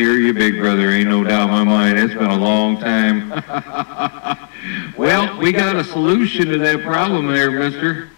hear you, big brother. Ain't no doubt in my mind. It's been a long time. well, we got a solution to that problem there, mister.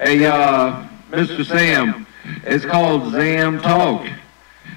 Hey, uh, Mr. Sam, it's called ZamTalk.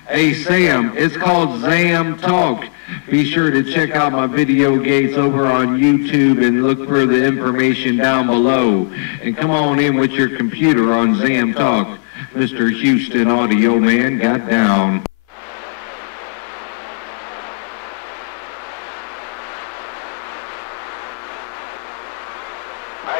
Hey, Sam, it's called ZamTalk. Be sure to check out my video gates over on YouTube and look for the information down below. And come on in with your computer on ZamTalk. Mr. Houston Audio Man got down.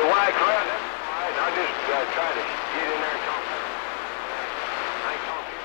That's all right. I just uh, tried to get in there and talk. I ain't talking.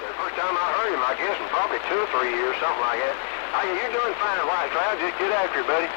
The first time I heard him, I guess, in probably two or three years, something like that. Hey, you're doing fine, White Cloud. Just get after it, buddy.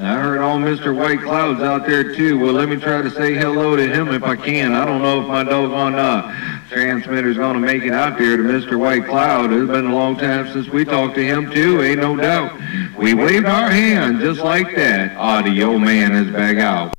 I heard all Mr. White Clouds out there too. Well, let me try to say hello to him if I can. I don't know if my doggone uh, transmitter's going to make it out there to Mr. White Cloud. It's been a long time since we talked to him too, ain't no doubt. We waved our hand just like that. Audio man is back out.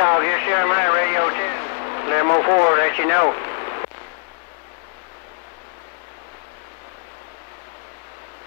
Here, man, Radio 10. Limo 4, let you know.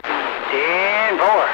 Ten four.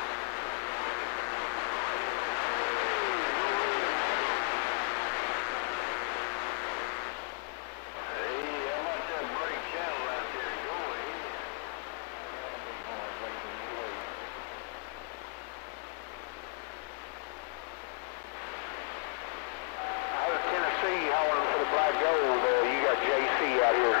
Out of Tennessee, hollering for the black gold. Uh, you got JC out here.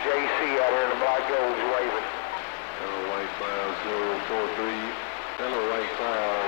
JC out here in the black gold's waving. Hello, White Cloud 043. Hello, White Cloud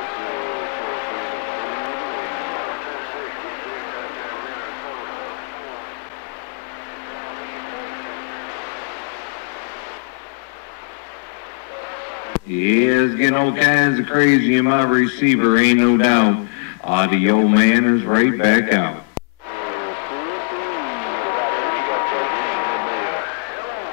043. Yeah, it's getting all kinds of crazy in my receiver, ain't no doubt. Audio man is right back out.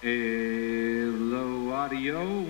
Hello, audio.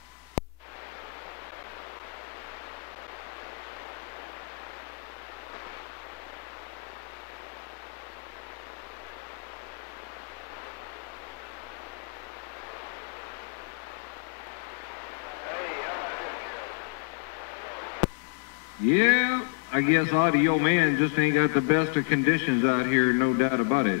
Yeah, I guess Audio Man just ain't got the best of conditions out here, no doubt about it.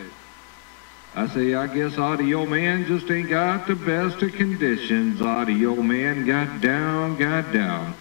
I say, I guess Audio Man just ain't got the best of conditions. Audio Man got down, got down.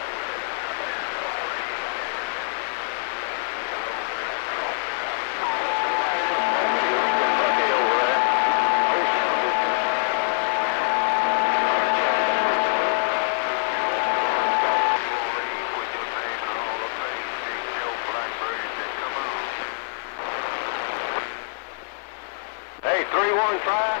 3-1 try.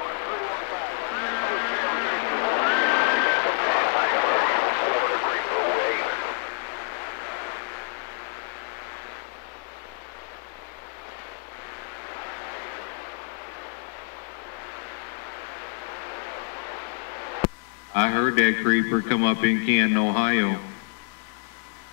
I heard that creeper come up in Canton, Ohio.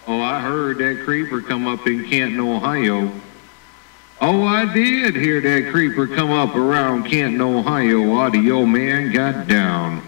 Oh, I heard that creeper come up in Canton, Ohio. Oh, I did hear that creeper come up around Canton, Ohio. Audio man got down.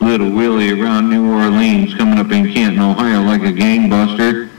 Little Willie around New Orleans coming up in Canton, Ohio like a gangbuster.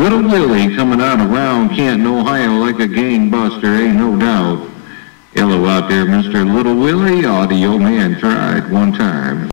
Little Willie coming out around Canton, Ohio like a gangbuster, ain't no doubt. Hello out there, Mr. Little Willie. Audio man tried one time.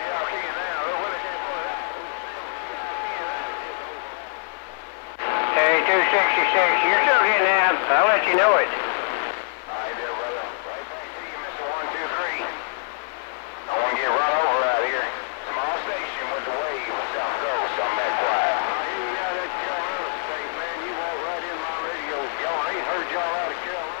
Hey, 266, you're still getting out. I'll let you know it. All right, there, brother. Right back to you, Mr. 123. I want to get run over out here. Small station with the wave of South Coast. I'm that quiet. I hear you out at Carolina State, man. You walk right in my radio. Y'all I ain't heard y'all out of Carolina.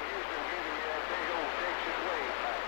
Houston giving you that big old Texas wave pack.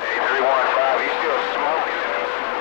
Hey, 315, you still smoking?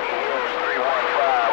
Eagles 315,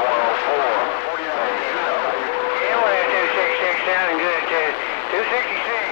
104. Yeah, well, that 266 sounding good. Uh, 266.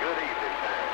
Good evening, man.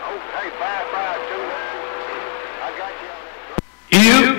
Oh, hey, five, five, two. I got you on that. Yep,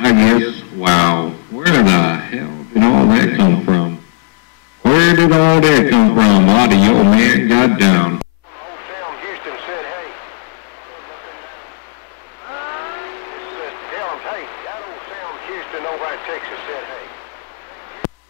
I guess. Wow, where the hell did all that come from? Where did all that come from? Audio man got down.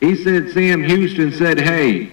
He said Sam Houston said, hey.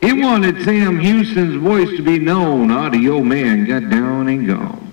He wanted Sam Houston's voice to be known. Audio man got down and gone.